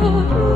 Oh,